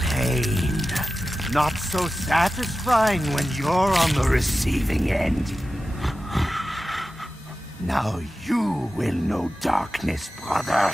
Pain. Not so satisfying when you're on the receiving end. Now you will know darkness, brother.